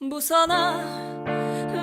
Bu sana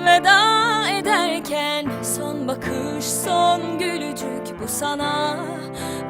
veda ederken son bakış son gülücük. Bu sana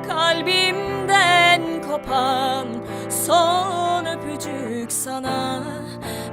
kalbimden kopan son öpücük. Sana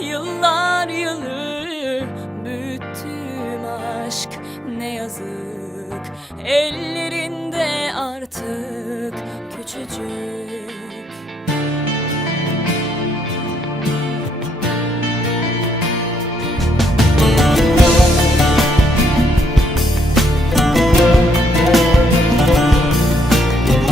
yıllar yılı büyüttüm aşk. Ne yazık ellerinde artık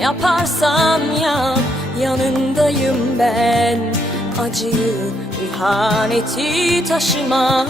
ne yaparsan yap yanındayım ben. Acıyı, ihaneti taşımak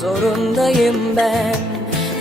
zorundayım ben.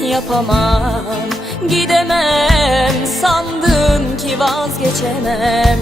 Yapamam, gidemem Sandım ki vazgeçemem.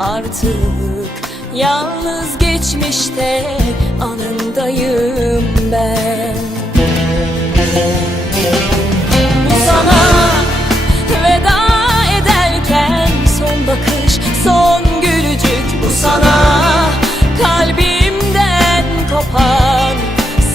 Artık yalnız geçmişte anındayım ben sana kalbimden kopan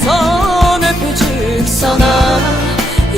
son öpücük sana.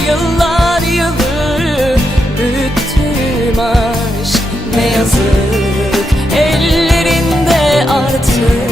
Yıllar yılı büyüttüm aşk ne yazık ellerinde artık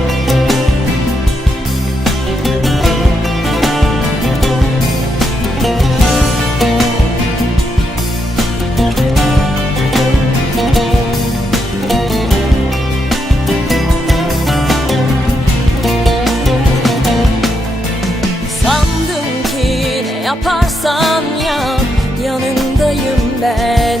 yaparsan yap yanındayım ben.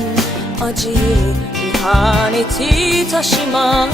Acıyı, ihaneti taşımak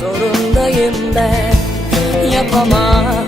zorundayım ben. Yapamam,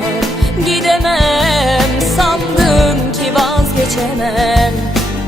gidemem. Sandım ki vazgeçemem.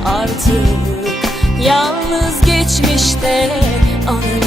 Artık yalnız geçmişte anındayım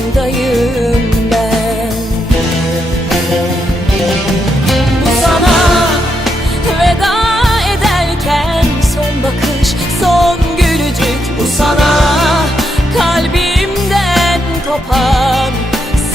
kopan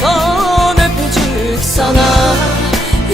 son öpücük sana.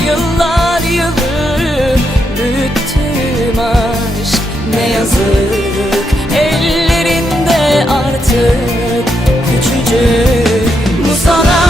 Yıllar yılı büyüttüm aşk ne yazık ellerinde artık küçücük bu sana.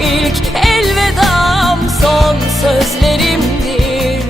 İlk elvedam son sözlerimdir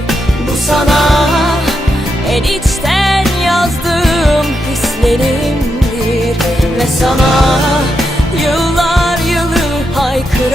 bu sana. En içten yazdığım hislerimdir ve sana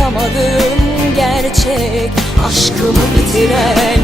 anlamadığım gerçek. Aşkımı bitiren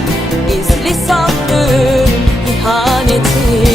gizli sandığım ihanetim